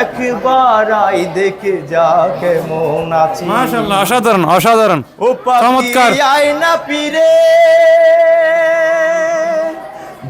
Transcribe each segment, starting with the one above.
একবার আই দেখে যা কেমন আছি। মাশাআল্লাহ অসাধারণ অসাধারণ। চমৎকার। আয়না পিরে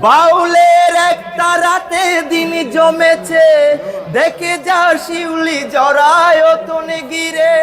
বাউলের একটা রাতে দিন জমেছে। দেখে যা শিউলি জড়ায় তনে গিরে।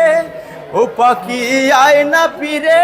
ও পাখি আয়না পিরে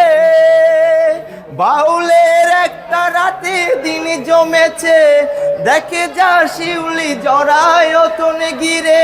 বাউলের একটা রাতে দিন জমেছে। দেখে যা শিউলি জড়ায় তনে গিরে।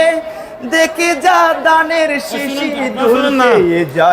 দেখে যা দানের শিশি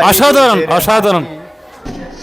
অসাধারণ অসাধারণ।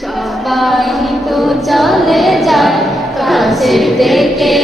সবাই তো চলে যায় কাছের থেকে।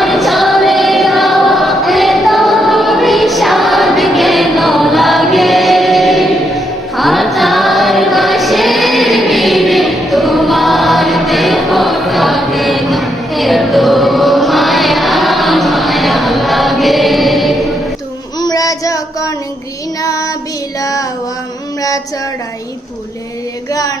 চড়াই ফুলের গান।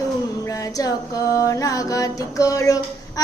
তোমরা যখন আঘাত করো,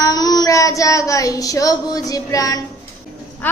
আমরা জাগাই সবুজ প্রাণ।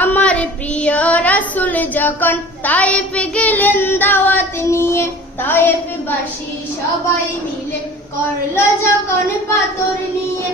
আমার প্রিয় রাসুল যখন তাইপে গেলেন দাওয়াত নিয়ে তাইপে বাসি সবাই মিলে করল যখন পাথর নিয়ে।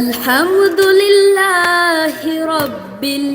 আলহামদুলিল্লাহ রব্বিল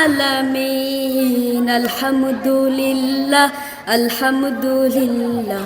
আলামিন, আলহামদুলিল্লাহ আলহামদুলিল্লাহ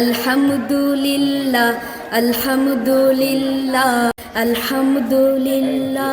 আলহামদুলিল্লাহ আলহামদুলিল্লাহ আলহামদুলিল্লাহ।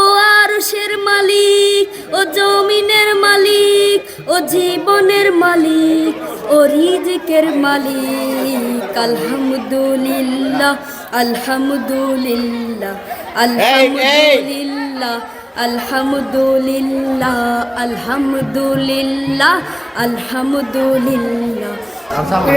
ও আরশের মালিক ও জমিনের মালিক ও জীবনের মালিক ও রিজিকের মালিক। আলহামদুলিল্লাহ আলহামদুলিল্লাহ আলহামদুলিল্লাহ আলহামদুলিল্লাহ আলহামদুলিল্লাহ আলহামদুলিল্লাহ।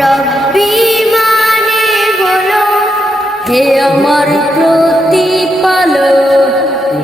রব্বি মানে হলো হে আমার প্রতিপালক।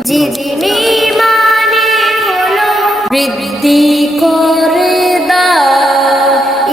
যিনি মানে হলো বৃদ্ধি করে দাও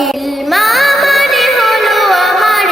ইলমা মানে হলো আমার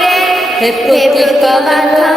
হে প্রতিপালক।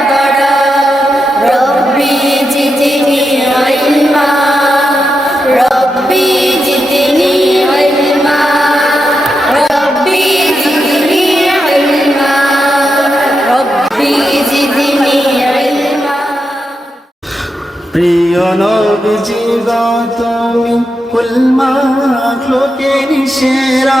প্রিয় নবীজি গো, তুমি কুল মাখলুকের সেরা,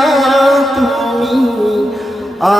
তুমি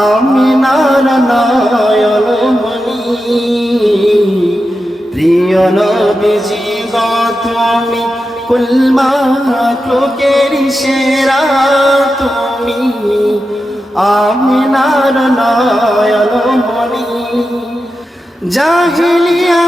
আমিনার নয়ন মনি প্রিয় নবীজি গো, তুমি কুল সেরা, তুমি আমিনার নয়ন মনি জাহিলিয়া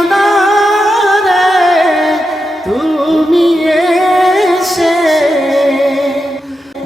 তুমি এসে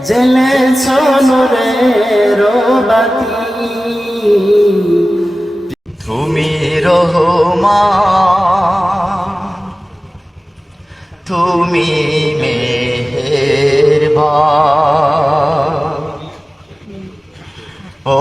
জেলে রে বাতি। তুমি রহমান তুমি মেহেরবান।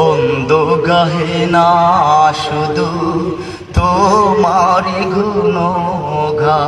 অন্ধ গাহে শুধু তোমারি গুণগা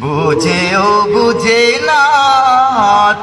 বুঝেও বুঝে না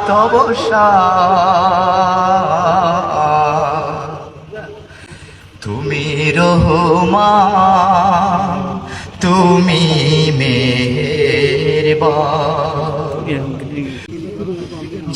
তবসা তুমি রহমান তুমি মেহেরবান।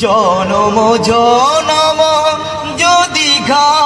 জনম জনম যদি গাহি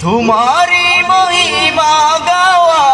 তোমারি মহিমা গাওয়া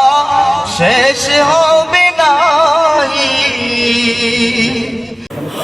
শেষ হবে নাহি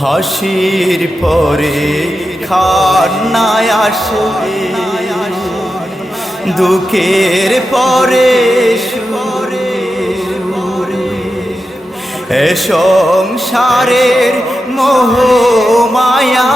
হাসির পরে খান্নায় আসবে, দুঃখের পরে এ সংসারের মোহ মায়া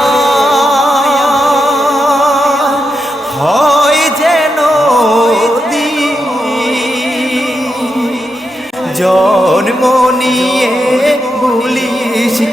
জন্ম নিয়ে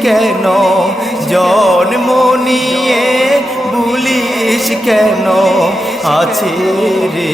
কেন? জন্ম নিয়ে বুলিস কেন? আছে রে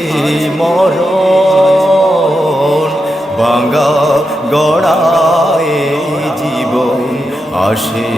মরণ বাঙ্গা গড়ায় জীবন, আসে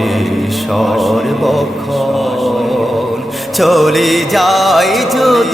সর্বক্ষণ। চলে যায় যদি